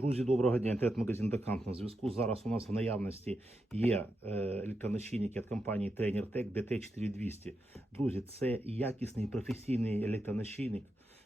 Друзі, доброго дня. Інтернет-магазин Декант на зв'язку. Зараз у нас в наявності є е, електронощільники від компанії Trainer Tech DT4200. Друзі, це якісний професійний електронощільник,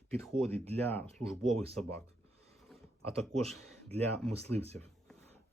підходить для службових собак, а також для мисливців.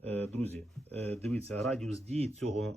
Е, Друзі, е, дивіться, радіус дії цього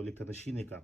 електронощільника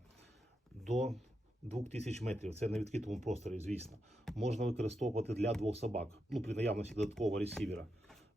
до 2000 метрів. Це на відкритому просторі, звісно. Можна використовувати для двох собак, ну при наявності додаткового ресівера.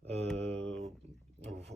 Е,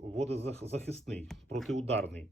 водозахисний, протиударний,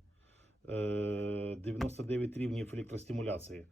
е, 99 рівнів електростимуляції.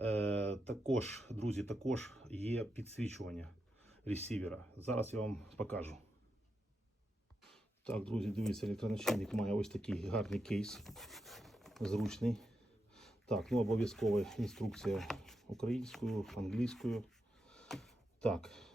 Е, Також, друзі, також є підсвічування ресівера. Зараз я вам покажу. Так, друзі, дивіться, електроночільник має ось такий гарний кейс, зручний. Так, ну обов'язкова інструкція українською, англійською. Так, е,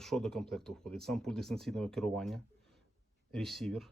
що до комплекту входить? Сам пульт дистанційного керування, ресівер,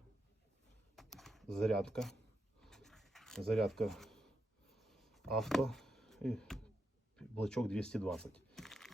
зарядка, зарядка авто і блочок 220.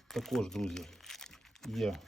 Також, друзі, є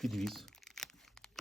підвіз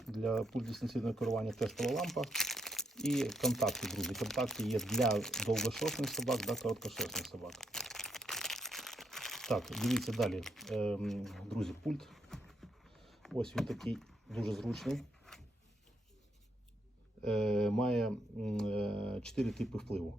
для пульт дистанційного керування, тестова лампа і контакти, друзі. Контакти є для довгошерстних собак та короткошерстних собак. Так, дивіться далі. Ем, друзі, пульт. Ось він такий дуже зручний. Е, має е, чотири типи впливу.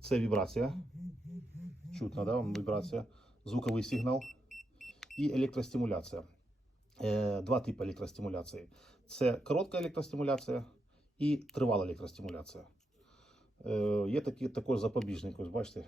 Це вібрація. Чутно, да? Вібрація, звуковий сигнал і електростимуляція. Е, два типи електростимуляції. Це коротка електростимуляція і тривала електростимуляція. Е, є такий також запобіжник, ось бачите,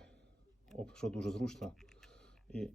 Оп, що дуже зручно. І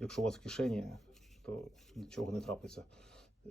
якщо у вас в кишені, то нічого не трапиться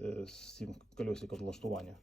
е, з цим колесиком налаштування.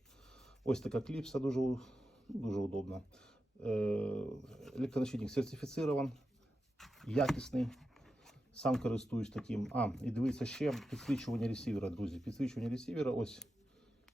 Ось така кліпса дуже, дуже удобна. Е, Електронощильник сертифіцирован, якісний. Сам користуюсь таким. А, і дивіться ще підсвічування ресівера, друзі. Підсвічування ресівера, ось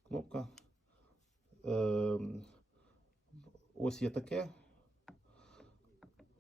кнопка. Е, ось є таке.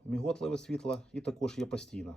Міготливе світло і також є постійна.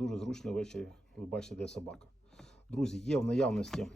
Дуже зручно ввечері ви бачите, де собака. Друзі, є в наявності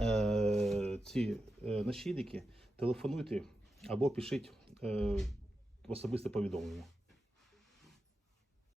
е, ці е, нащідники. Телефонуйте або пишіть е, особисте повідомлення.